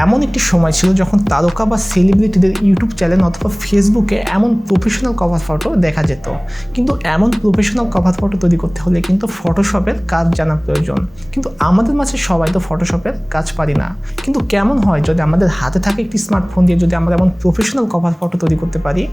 একটি সময় ছিল যখন তারকা বা সেলিব্রিটিদের ইউটিউব চ্যানেল অথবা ফেসবুকে এমন প্রফেশনাল কভার ফটো দেখা যেত। কিন্তু এমন প্রফেশনাল কভার ফটো তৈরি করতে হলে কিন্তু ফটোশপের কাজ জানা প্রয়োজন। কিন্তু আমাদের মাঝে সবাই তো ফটোশপের কাজ পারি না। কিন্তু কেমন হয় যদি আমাদের হাতে থাকে একটি স্মার্টফোন দিয়ে যদি আমরা এমন প্রফেশনাল কভার ফটো তৈরি করতে পারি?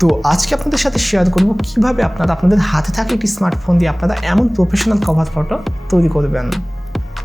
তো আজকে আপনাদের সাথে শেয়ার করব কীভাবে আপনারা আপনাদের হাতে থাকে একটি স্মার্টফোন দিয়ে আপনারা এমন প্রফেশনাল কভার ফটো তৈরি করবেন।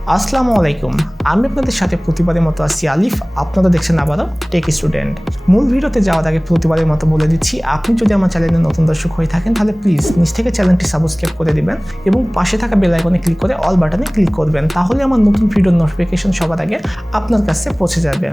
আসসালামু আলাইকুম। আমি আপনাদের সাথে প্রতিবারের মতো আছি আলিফ, আপনারা দেখছেন আবারও টেক স্টুডেন্ট মূল ভিডিওতে যাওয়ার আগে প্রতিবারের মতো বলে দিচ্ছি, আপনি যদি আমার চ্যানেলে নতুন দর্শক হয়ে থাকেন, তাহলে প্লিজ নিজ থেকে চ্যানেলটি সাবস্ক্রাইব করে দিবেন এবং পাশে থাকা বেল আইকনে ক্লিক করে অল বাটনে ক্লিক করবেন, তাহলে আমার নতুন ভিডিওর নোটিফিকেশন সবার আগে আপনার কাছে পৌঁছে যাবে।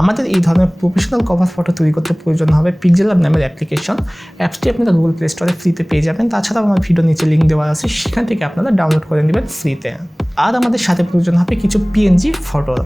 আমাদের এই ধরনের প্রফেশনাল কভার ফটো তৈরি করতে প্রয়োজন হবে পিকজেল ল্যাব নামের অ্যাপ্লিকেশন অ্যাপসটি আপনারা গুগল প্লে স্টোরে ফ্রিতে পেয়ে যাবেন। তাছাড়াও আমার ভিডিও নিচে লিঙ্ক দেওয়া আছে, সেখান থেকে আপনারা ডাউনলোড করে নেবেন ফ্রিতে আর আমাদের সাথে প্রয়োজন হবে কিছু পিএনজি ফটো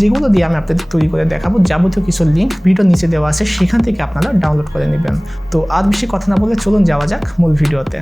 যেগুলো দিয়ে আমি আপনাদের তৈরি করে দেখাবো। যাবতীয় কিছু লিঙ্ক ভিডিও নিচে দেওয়া আছে, সেখান থেকে আপনারা ডাউনলোড করে নেবেন। তো আর বেশি কথা না বলে চলুন যাওয়া যাক মূল ভিডিওতে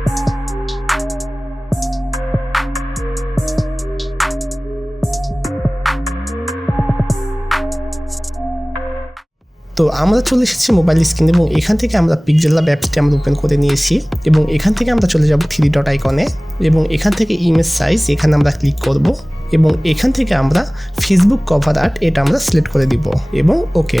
তো আমরা চলে এসেছি মোবাইল স্ক্রিন এবং এখান থেকে আমরা পিকজেল ল্যাব অ্যাপসটি আমরা ওপেন করে নিয়েছি এবং এখান থেকে আমরা চলে যাব থ্রি ডট আইকনে এবং এখান থেকে ইমেজ সাইজ এখানে আমরা ক্লিক করব এবং এখান থেকে আমরা ফেসবুক কভার আর্ট এটা আমরা সিলেক্ট করে দিব এবং ওকে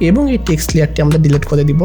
এবং এই টেক্সট লেয়ারটি আমরা ডিলিট করে দিব।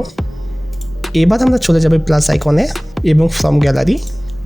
এবার আমরা চলে যাব প্লাস আইকনে এবং ফ্রম গ্যালারি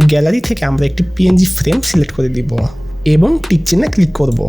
গ্যালারি থেকে আমরা একটি পিএনজি ফ্রেম সিলেক্ট করে দিব এবং টিক চিহ্নে ক্লিক করব।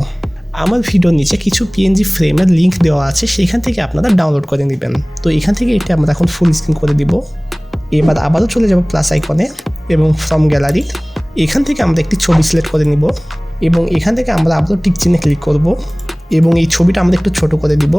আমার ভিডিওর নিচে কিছু পিএনজি ফ্রেমের লিঙ্ক দেওয়া আছে, সেখান থেকে আপনারা ডাউনলোড করে নেবেন। তো এখান থেকে এটি আমরা এখন ফুল স্ক্রিন করে দিব। এবার আবারও চলে যাব প্লাস আইকনে এবং ফ্রম গ্যালারি এখান থেকে আমরা একটি ছবি সিলেক্ট করে নিব এবং এখান থেকে আমরা আবারও টিক চিহ্নে ক্লিক করব এবং এই ছবিটা আমরা একটু ছোট করে দিব।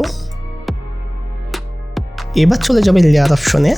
এবার চলে যাবে লেয়ার অপশনে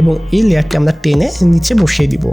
এবং এই লেয়ারটি আমরা টেনে নিচে বসিয়ে দিব।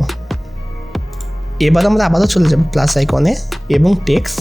এবার আমরা আবারও চলে যাব প্লাস আইকনে এবং টেক্স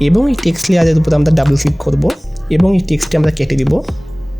এবং এই টেক্সট লেয়ারের উপর আমরা ডাবল ক্লিক করব এবং এই টেক্সটটি আমরা কেটে দিব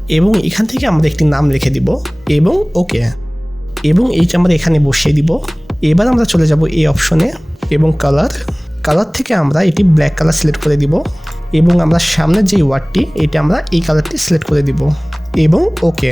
এবং এখান থেকে আমরা একটি নাম লিখে দিব এবং ওকে এবং এইটা আমরা এখানে বসিয়ে দিব। এবার আমরা চলে যাব এই অপশনে এবং কালার কালার থেকে আমরা এটি ব্ল্যাক কালার সিলেক্ট করে দিব এবং আমরা সামনের যে ওয়ার্ডটি এটা আমরা এই কালারটি সিলেক্ট করে দিব এবং ওকে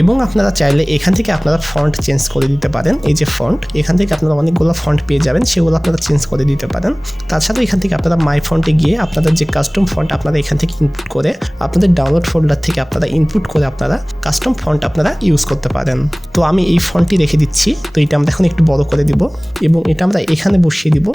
এবং আপনারা চাইলে এখান থেকে আপনারা ফন্ট চেঞ্জ করে দিতে পারেন। এই যে ফন্ট এখান থেকে আপনারা অনেকগুলো ফন্ট পেয়ে যাবেন, সেগুলো আপনারা চেঞ্জ করে দিতে পারেন। তাছাড়াও এখান থেকে আপনারা মাই ফন্টে গিয়ে আপনাদের যে কাস্টম ফন্ট আপনারা এখান থেকে ইনপুট করে, আপনাদের ডাউনলোড ফোল্ডার থেকে আপনারা ইনপুট করে আপনারা কাস্টম ফন্ট আপনারা ইউজ করতে পারেন। তো আমি এই ফন্টটি রেখে দিচ্ছি। তো এটা আমরা এখন একটু বড় করে দিব এবং এটা আমরা এখানে বসিয়ে দিব।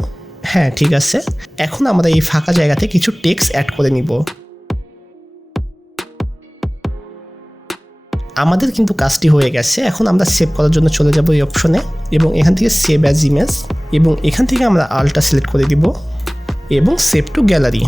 হ্যাঁ ঠিক আছে। এখন আমরা এই ফাঁকা জায়গাতে কিছু টেক্স অ্যাড করে নিব। আমাদের কিন্তু কাজটি হয়ে গেছে। এখন আমরা সেভ করার জন্য চলে যাব এই অপশনে এবং এখান থেকে সেভ অ্যাজ ইমেজ এবং এখান থেকে আমরা আলটা সিলেক্ট করে দিব এবং সেভ টু গ্যালারি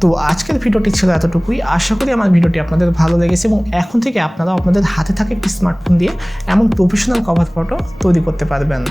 তো আজকের ভিডিওটি ছিল এতটুকুই। আশা করি আমার ভিডিওটি আপনাদের ভালো লেগেছে এবং এখন থেকে আপনারা আপনাদের হাতে থাকে একটি স্মার্টফোন দিয়ে এমন প্রফেশনাল কভার ফটো তৈরি করতে পারবেন।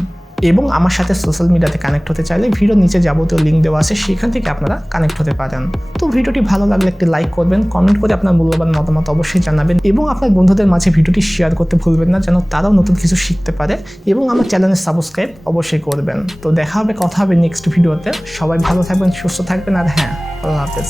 এবং আমার সাথে সোশ্যাল মিডিয়াতে কানেক্ট হতে চাইলে ভিডিওর নিচে যাবতীয় লিঙ্ক দেওয়া আছে, সেখান থেকে আপনারা কানেক্ট হতে পারেন। তো ভিডিওটি ভালো লাগলে একটি লাইক করবেন কমেন্ট করে আপনার মূল্যবান মতামত অবশ্যই জানাবেন এবং আপনার বন্ধুদের মাঝে ভিডিওটি শেয়ার করতে ভুলবেন না, যেন তারাও নতুন কিছু শিখতে পারে এবং আমার চ্যানেলে সাবস্ক্রাইব অবশ্যই করবেন। তো দেখা হবে, কথা হবে নেক্সট ভিডিওতে সবাই ভালো থাকবেন, সুস্থ থাকবেন, আর হ্যাঁ আল্লাহ হাফেজ।